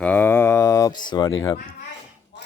ครับ สวัสดีครับ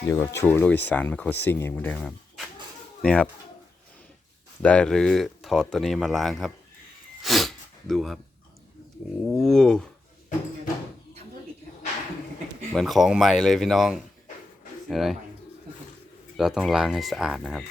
อยู่กับชูลูกอีสานมาโคซิ่งเอีกเหมือนเดิมครับ นี่ครับ ได้รื้อถอดตัวนี้มาล้างครับ ดูครับโอ้เหมือนของใหม่เลยพี่น้องเห็นไหมเราต้องล้างให้สะอาดนะครับ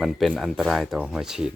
มันเป็นอันตรายต่อหัวฉีด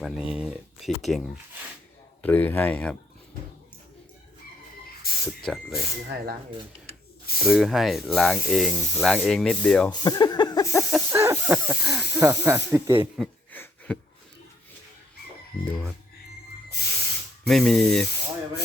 วันนี้พี่เก่ง รื้อให้ครับ สุดจัดเลยซื้อให้ล้างเองรื้อให้ล้างเอง ล้างเองนิดเดียว พี่เก่ง ดูครับ ไม่มีอ๋ออย่าไป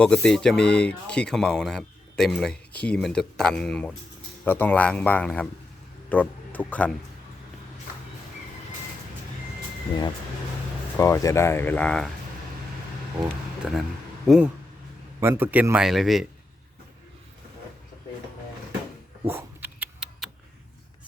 ปกติจะมีขี้เขมเมานะครับ เต็มเลย ขี้มันจะตันหมด เราต้องล้างบ้างนะครับ รถทุกคัน นี่ครับ ก็จะได้เวลา โอ้ตอนนั้นอู้เหมันประเกันใหม่เลยพี่สเปรย์แรงอู้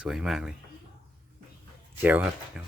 สวยมากเลยเจ๋วครับเจ๋ว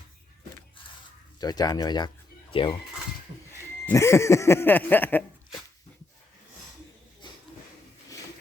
จอจานยอยักษ์เจ๋ว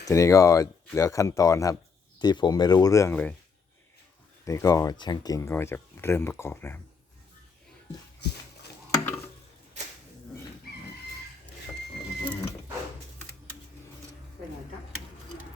ทีนี้ก็เหลือขั้นตอนครับ ที่ผมไม่รู้เรื่องเลย นี่ก็ช่างเก่งก็จะเริ่มประกอบนะครับ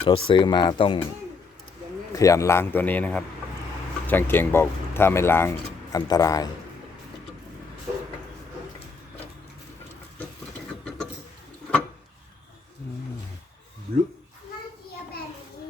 เราซื้อมาต้องขยันล้างตัวนี้นะครับ ช่างเก่งบอกถ้าไม่ล้างอันตราย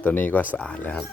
ตัวนี้ก็สะอาดแล้วครับ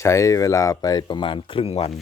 ใช้เวลาไปประมาณครึ่งวัน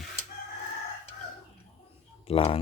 ล้าง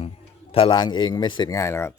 ถ้าล้างเองไม่เสร็จง่ายแล้วครับ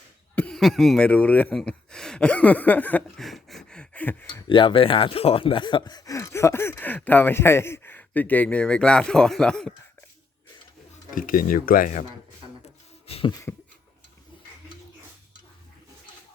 ไม่รู้เรื่อง อย่าไปหาถอนนะครับ ถ้าไม่ใช่พี่เก่งนี่ไม่กล้าถอนแล้วพี่เก่งอยู่ใกล้ครับนานคันนะครับ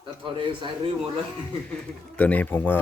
แต่ถอดเองสายรื้อหมดเลยตัวนี้ผมก็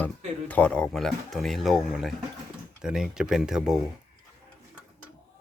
ถอดออกมาแล้ว ตัวนี้โล่งหมดเลย ตัวนี้จะเป็นเทอร์โบ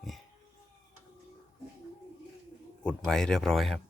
นี่อุดไว้เรียบร้อยครับ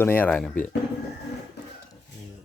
ตัวนี้อะไรนะพี่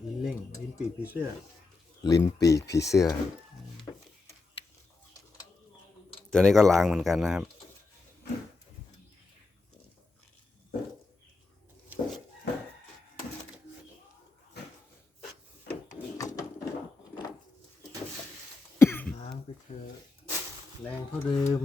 ลิ้นเล่งลิ้นปีกผีเสื้อลิ้นปีกผีเสื้อครับตัวนี้ก็ล้างเหมือนกันนะครับ ล้างไปเถอะแรงเท่าเดิม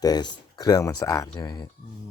แต่เครื่องมันสะอาดใช่ไหมพี่ อืม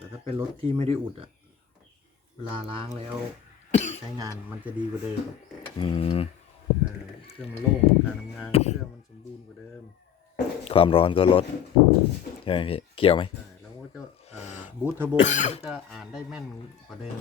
แต่ถ้าเป็นรถที่ไม่ได้อุดอะเวลาล้างแล้ว ใช้งานมันจะดีกว่าเดิมอืมเออเครื่องมันโล่งการทำงานเครื่องมันสมบูรณ์กว่าเดิมความร้อนก็ลดใช่ไหมพี่เกี่ยวไหมใช่แล้วก็จะอ่าบูทเทอร์โบมันก็จะอ่านได้แม่นกว่าเดิม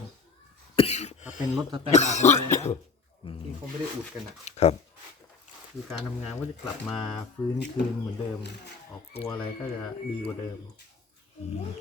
ถ้าเป็นรถสแตนดาร์ดเดิมนะที่เขาไม่ได้อุดกันอะครับ คือการทำงานก็จะกลับมาฟื้นคืนเหมือนเดิม ออกตัวอะไรก็จะดีกว่าเดิมบาง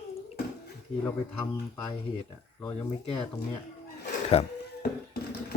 ทีเราไปทำปลายเหตุอะ เรายังไม่แก้ตรงเนี้ย ครับ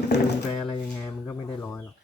คืนไปอะไรยังไงมันก็ไม่ได้ร้อยหรอก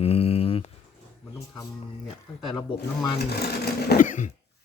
อืม มันต้องทำเนี่ย ตั้งแต่ระบบน้ำมัน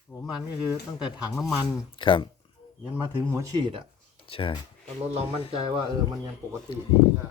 ระบบน้ำมันก็คือตั้งแต่ถังน้ำมัน ครับ ยันมาถึงหัวฉีดอะ ใช่ถ้ารถเรามั่นใจว่าเออ มันยังปกติดีก็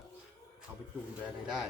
เอาไปจูนไปอะไรได้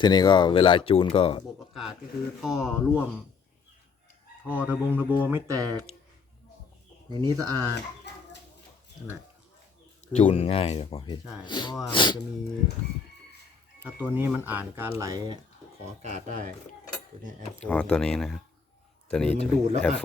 ทีนี้ก็เวลาจูนก็ ระบบอากาศก็คือท่อร่วม ท่อเทอร์โบงเทอร์โบไม่แตก ในนี้สะอาด นั่นแหละคือจูนง่ายเลยป่ะพี่ใช่ เพราะว่ามันจะมี ถ้าตัวนี้มันอ่านการไหลของอากาศได้ ตัวนี้แอร์โฟ อ๋อตัวนี้นะครับ ตัวนี้มันจะดูดแล้วแออัดร์โฟ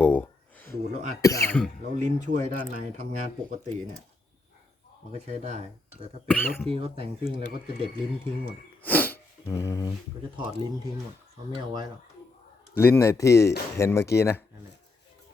ดูดแล้วอัดจ่าย แล้วลิ้นช่วยด้านในทำงานปกติเนี่ย มันก็ใช้ได้ แต่ถ้าเป็นรถที่เขาแต่งทิ้งแล้วก็จะเด็ดลิ้นทิ้งหมดอืมก็จะถอดลิ้นทิ้งหมดเขาไม่เอาไว้หรอกลิ้นในที่เห็นเมื่อกี้นะนั่นแหละ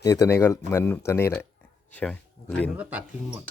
นี่ตัวนี้ก็เหมือนตัวนี้แหละใช่ไหม ลิ้ลิ้นนก็ตัดทิ้งหมด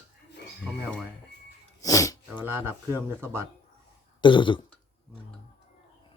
เขาไม่เอาไว้ แต่เวลาดับเครื่องมันจะสะบัดตึกตึกตึกอืม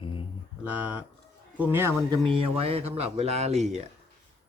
อืมเวลา พวกเนี้ยมันจะมีเอาไว้สำหรับเวลาหลีอะ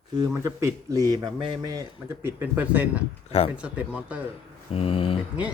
คือมันจะปิดหลีแบบไม่ไม่ มันจะปิดเป็นเปอร์เซ็นต์อะ เป็นสเต็ปมอเตอร์ อืมปิดงี้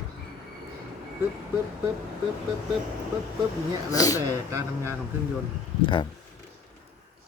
ปึ๊บปึ๊บปึ๊บปึ๊บปึ๊บปึ๊บปึ๊บปึ๊บอย่างเงี้ยแล้วแต่การทำงานของเครื่องยนต์ ครับ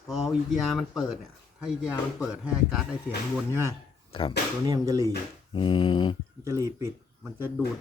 พอ EGR มันเปิดเนี่ย ถ้า EGR มันเปิดให้การ์ดไอเสียมันวนใช่ไหม ครับ ตัวเนี้ยมันจะหลีอืมมันจะหลีปิด มันจะดูด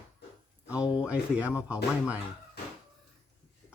เอาไอเสียมาเผาไหม้ใหม่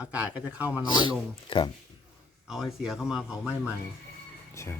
อากาศก็จะเข้ามาน้อยลง ครับ เอาไอเสียเข้ามาเผาไหม้ใหม่ ใช่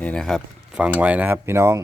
นี่นะครับ ฟังไว้นะครับ พี่น้อง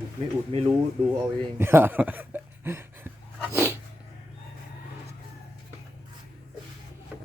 อุดไม่อุดไม่รู้ดูเอาเอง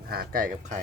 หาไก่กับไข่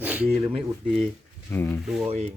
อุดดีหรือไม่อุดดี อืม ดูเอาเอง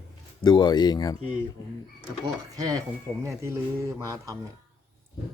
ดูเอาเองครับ ที่ผมเฉพาะแค่ของผมเนี่ยที่ลื้อมาทำเนี่ย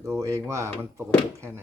ดูเองว่ามันตกปรกแค่ไหน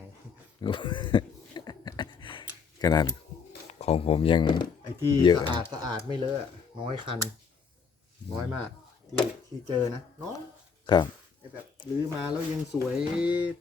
ขนาดของผมยัง ไอ้ที่เยอะ สะอาดสะอาดไม่เลอะน้อยคัน น้อยมาก ที่ที่เจอนะน้อยครับ ไอ้แบบลื้อมาแล้วยังสวย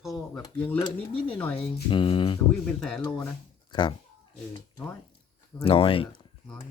ท่อแบบยังเลอะนิดนิดๆหน่อยๆเองอืมแต่วิ่งเป็นแสนโลนะครับ เออน้อยไม่ค่น้อยเจน้อย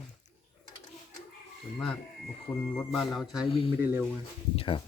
ส่วนมากบางคนรถบ้านเราใช้วิ่งไม่ได้เร็วไงครับ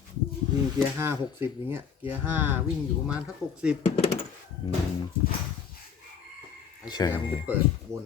วิ่งเกียร์ห้าหกสิบอย่างเงี้ยเกียร์ห้าวิ่งอยู่ประมาณทักหกสิบอืม ไอ้ใช่ เกียร์มันจะเปิดวน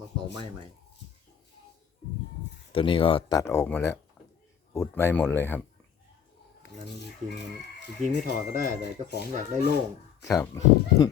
มาเผาไหม้ใหม่ตัวนี้ก็ตัดออกหมาแล้ว อุดไว้หมดเลยครับนั้นจริงๆจริงๆไม่ถอดก็ได้แต่เจ้าของอยากได้โล่งครับ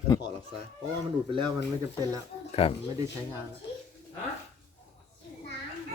ก็ถอดออกซะเพราะว่ามันดูดไปแล้วมันไม่จำเป็นแล้วครับ มันไม่ได้ใช้งานแล้วแต่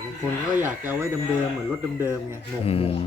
บางคนก็อยากจะเอาไว้เดิมๆเหมือนรถเดิมๆไงงงอืงม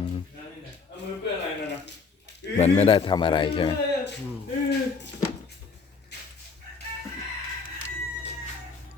เหมือนไม่ได้ทำอะไรใช่ไหมอืม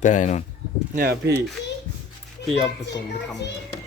เป็นไรนนท์เนี่ยพี่ พี่เอาไปส่งไปท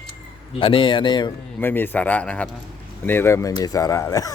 ำอันนี้อันนี้ไม่มีสาระนะครับ อันนี้เริ่มไม่มีสาระแล้ว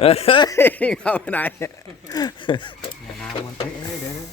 เฮ้ยเข้าไปไหนเนี่ยน้ำมันเอ้ยเอ้ยเดี๋ยวนะ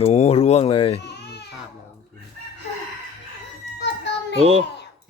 หนูร่วงเลย มีคราบแล้วจริงโอ้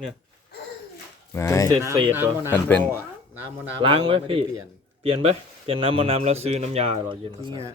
เนี่ยไหนเสร็จเศษเหรอน้ำมันเป็นราอะน้ำมะนาวล้างไว้ม่ด้พี่เปลี่ยนเปลี่ยนไปเปลี่ยนน้ำมะน้ำแล้วซื้อน้ำยาหล่อเย็นจมาริงใส่อะ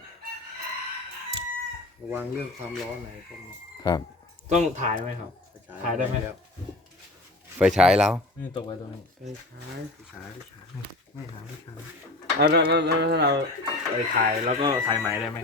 ระวังเรื่องความร้อนหน่อยพวกนี้ครับ ต้องถ่ายไหมครับถ่ายได้ไหม แล้วไฟฉายแล้ว นี่ตกไปตรงนี้ไปใช้ไปใช้ไปใช้ไม่หาไม่ใช้แล้วแล้วแล้วแล้วถ้าเราไปถ่ายแล้วก็ถ่ายไหมได้ไหม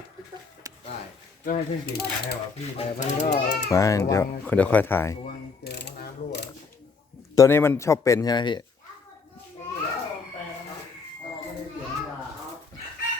ได้ ก็ให้เพื่อนจริงถ่ายให้ว่าพี่แต่มันก็ไม่เดี๋ยวเดี๋ยวค่อยถ่าย ระวังเจอมะน้ำรั่วตัวนี้มันชอบเป็นใช่ไหมพี่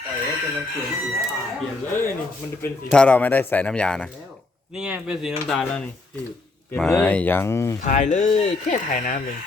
ปล่อยไว้จนมันเปลี่ยนสีขาดเปลี่ยนเลยนี่ มันจะเป็นสี ถ้าเราไม่ได้ใส่น้ำยานะ แล้วนี่ไง เป็นสีน้ำตาลแล้วนี่พี่เปลี่ยนไม่เลยยัง ถ่ายเลย แค่ถ่ายน้ำเอง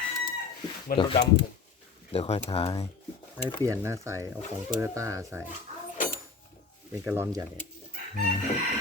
มันดำผมเดี๋ยวค่อยถ่าย ให้เปลี่ยนนะใส่เอาของโตโยต้าใส่เป็นกระลอนใหญ่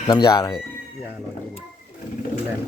น้ำยาอะไรยาลอยเย็นแรง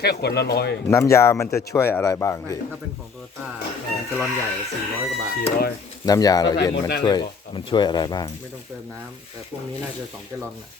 แค่ขวดละร้อยน้ำยามันจะช่วยอะไรบ้างไม่พี่ถ้าเป็นของโตโยต้าเป็นกระลอนใหญ่ 400กว่าบาท สี่ร้อย น้ำยาเราเย็นก็ใส่หมดมันนั่นช่วยเลยบอก มันช่วยอะไรบ้างไม่ต้องเติมน้ำแต่พวกนี้น่าจะ2กระลอนน่ะ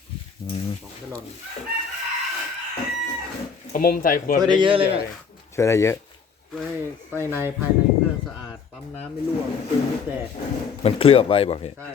อืมสองกระลอนขมมใส่ขวดช่วยได้เยอะเลยนิอะดีวช่วยได้เยอะ เพื่อให้ไฟในภายในเครื่องสะอาด ปั๊มน้ำไม่รั่วปืนไม่แตกมันเคลือบไว้บอกพี่ ใช่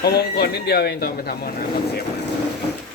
ขมมขวดนิดเดียวเองตอนไปทำมันนะก็เสียบ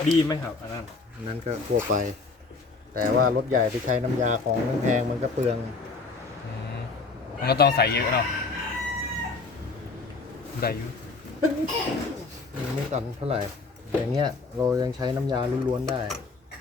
ดีไหมครับอันนั้นอันนั้นก็ทั่วไป แต่ว่ารถใหญ่ไปใช้น้ำยาของแพงๆมันก็เปลือง มันก็ต้องใส่เยอะเนาะได้อยู่มันไม่ตันเท่าไหร่ อย่างเงี้ยเรายังใช้น้ำยาล้วนๆได้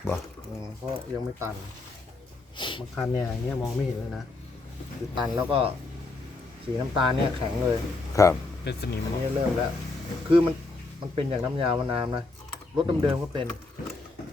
บอกอืมเพราะยังไม่ตันบางคันเนี่ยอย่างเงี้ยมองไม่เห็นเลยนะคือตันแล้วก็สีน้ำตาลเนี่ยแข็งเลย ครับ เป็นสนิมอันนี้เริ่มแล้ว คือมันมันเป็นอย่างน้ำยามะนาวนะรถเดิมๆก็เป็น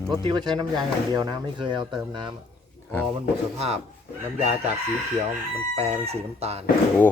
รถที่ว่าใช้น้ำยาอย่างเดียวนะ ไม่เคยเอาเติมน้ำอะพอมันหมดสภาพ น้ำยาจากสีเขียวมันแปลเป็นสีน้ำตาล โอ้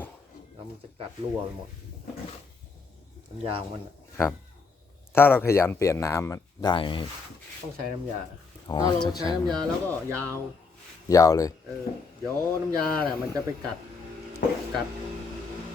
แล้วมันจะกัดรั่วไปหมด น้ำยาของมันอะครับ ถ้าเราขยันเปลี่ยนน้ำมันได้ไหมพี่ต้องใช้น้ำยา อ๋อถ้าเราจะใช้น้ำยาแล้วก็ยาว ยาวเลย เออเดี๋ยวน้ำยาเนี่ยมันจะไปกัดกัด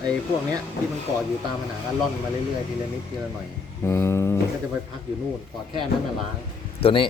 ไอ้พวกเนี้ยที่มันเกาะอยู่ตามผนังก็ล่อนมาเรื่อยๆทีละนิดทีละหน่อยอืมมันก็จะไปพักอยู่นู่นกอดแค่นั้นน่ะล้างตัวนี้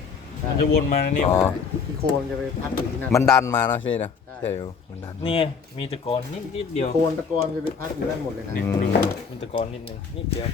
มันจะวนมานะนี่อ๋อ ที่โคนจะไปพักอยู่ที่นั่น มันดันมาเนอะพี่เนอะใช่ ใช่อยู่มันดันนี่ไงมีตะกอนนิดนิดเดียวโคนตะกอนจะไปพักอยู่นั่นหมดเลยนะนิดอืมเดียวมีตะกอนนิดนึงนิดเดียว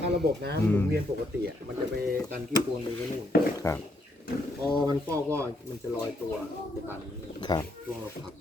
ถ้าระบบน้ำหมุนเวียนปกติอะมันจะไปดันขี้โคนไปไว้นู่นครับ พอมันฟอกก็มันจะลอยตัวจะดันครับ ช่วงเราขับ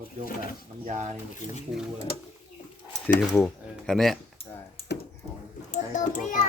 รถยกอะน้ำยานี่สีชมพูเลยสีชมพูคันเนี้ยใช่ใช้ของโตต้า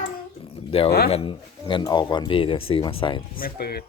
เดี๋ยวเงินเงินออกก่อนพี่เดี๋ยวซื้อมาใส่ไม่เปิด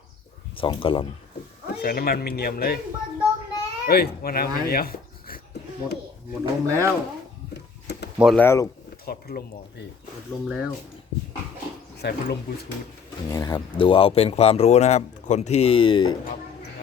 สองกะลอนใส่น้ำมันมิเนียมเลยเฮ้ยว่าน้ำมิเนียมหมดหมดลมแล้ว หมดแล้วลูกถอดพัดลมออกพี่หมดลมแล้ว ใส่พัดลมบลูทูธอย่างนี้นะครับ ดูเอาเป็นความรู้นะครับ คนที่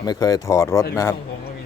ไม่เคยถอดรถนะครับ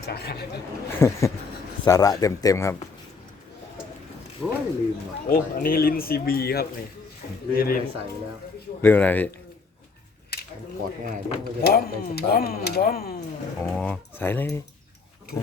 ถ้าอยู่ช่องผมก็มีสาระสาระเต็มๆครับ โอ้ยลืมว่ะโอ้อันนี้ลิ้นซีบีครับนี่ ลืมไปใส่แล้วเรื่องอะไรพี่ มันปลอดง่ายด้วยมันจะบอมไปสบตาอร์มทธรรมบดาอมอ๋อ ใส่เลย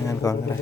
งานก่อนก็ได้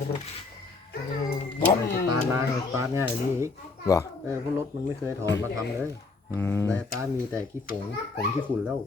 บอมสตาร์ทนานสตาร์ทง่ายนี่อีกว่ะเออเพราะรถมันไม่เคยถอดมาทำเลยอืมแต่สตาร์ทมีแต่ขี้ฝงผงขี้ฝุ่นแล้ว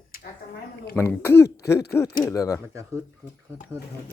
มันคืดคืดคืดคืดแล้วนะมันจะฮึดฮึดฮึดฮึดฮึด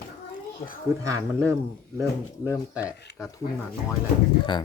คือฐานมันเริ่มเริ่มเริ่มแตะกระทุ่นหนาน้อยแล้วครับ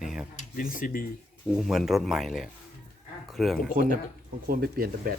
นี่ครับลิ้นซีบีอู้เหมือนรถใหม่เลยอะเครื่องบางคนเนี่ยบางคนไปเปลี่ยนแต่แบต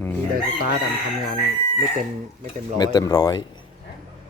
อืมมีไดสตาร์ททำงานไม่เต็มไม่เต็มร้อยไม่เต็มร้อย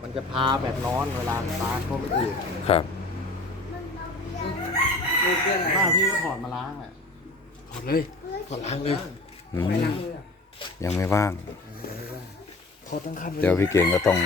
มันจะพาแบตร้อนเวลาสตาร์ทเพราะมันอืดครับหน้าพี่ก็ถอดมาล้างอะถอดเลยถอดล้างเลย อืม ยังไม่ว่างถอดทั้งคันเลยเดี๋ยวพี่เก่งก็ต้อง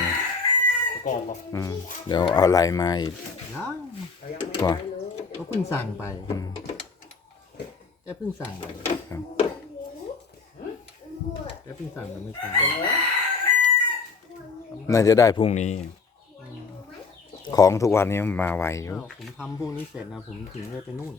ประกอบอะอืมเดี๋ยวเอาอะไรมาอีกล้างว่าก็เพิ่งสั่งไปอืม แกเพิ่งสั่งไปครับ แกเพิ่งสั่งมันไม่ช้าน่าจะได้พรุ่งนี้ ของทุกวันนี้มันมาไวอยู่ อ้าวผมทำพวกนี้เสร็จนะผมถึงจะไปนู่น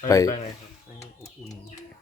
ไปไปไหนครับไปอบอุ่น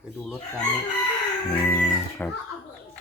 ไปดูรถกันนี่อืมครับ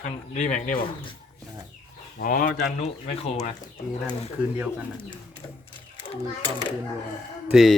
คันรีแม็กนี่บอกใช่อ๋อจันนุแมคโครนะทีนั่นคืนเดียวกันอะคือซ่อมคืนเดียวกันที่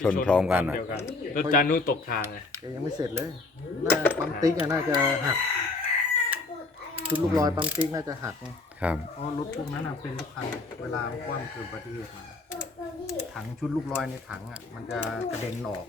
ชนพร้อมกันอะ เดียวกันแล้วจันนุตกทางไงแกยังไม่เสร็จเลยน่าปั๊มติ๊กอะน่าจะหักชุดลูกลอยปั๊มติ๊กน่าจะหักไงครับ เพราะรถพวกนั้นอะเป็นทุกคันเวลามันคว่ำเกิดอุบัติเหตุมาถังชุดลูกลอยในถังอะมันจะกระเด็นออก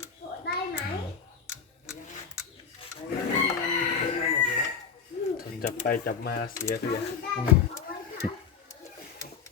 จับไปจับมาเสียเสีย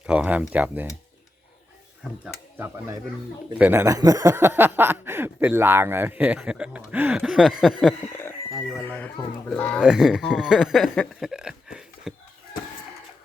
เขาห้ามจับเลยห้ามจับ จับอันไหนเป็น เป็นอันนั้น เป็นลางไงพี่เป็นห่อได้วันลอยกระทงเป็นล้านห่อ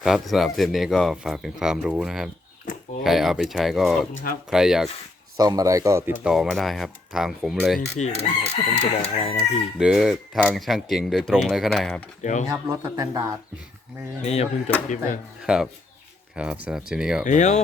ครับสำหรับเทปนี้ก็ฝากเป็นความรู้นะครับโอ้ใครเอาไปใช้ก็ขอบคุณครับใครอยาก ซ่อมอะไรก็ติดต่อมาได้ครับ ทางผมเลย นี่พี่ผมผมจะบอกอะไรนะพี่ หรือทางช่างเก่งโดยตรงเลยก็ได้ครับ เดี๋ยว นี่ครับรถสแตนดาร์ดไม่นี่อย่าเพิ่งจบคลิปเลย ครับ ครับสำหรับทีนี้ก็ เดี๋ยว